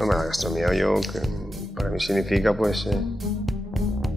Bueno, la gastronomía yo, que para mí significa pues eh,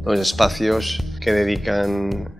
los espacios que dedican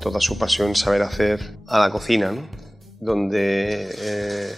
toda su pasión, saber hacer a la cocina, donde eh,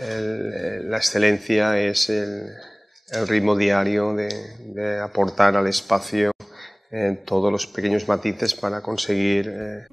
el- la excelencia es el, ritmo diario de, aportar al espacio eh, todos los pequeños matices para conseguir eh,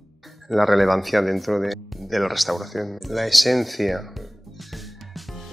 la relevancia dentro de, de la restauración. La esencia,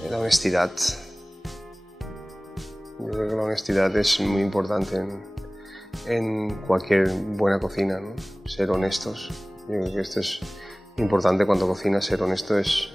la honestidad. Yo creo que la honestidad es muy importante en, cualquier buena cocina, ¿no? ser honestos. Yo creo que esto es importante cuando cocinas, ser honesto es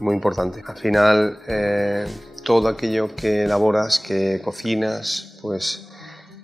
muy importante. Al final, eh, todo aquello que elaboras, que cocinas, pues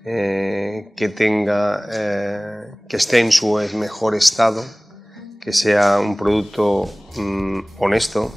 eh, que tenga, eh, que esté en su mejor estado, que sea un producto mm, honesto,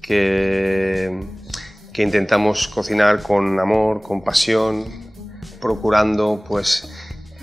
que, que intentamos cocinar con amor, con pasión, procurando pues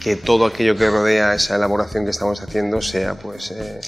que todo aquello que rodea esa elaboración que estamos haciendo sea pues eh,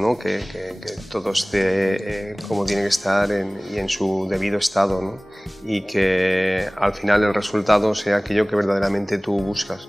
¿no? que, que- todo esté eh, como tiene que estar en- y en su debido estado y que al final el resultado sea aquello que verdaderamente tú buscas.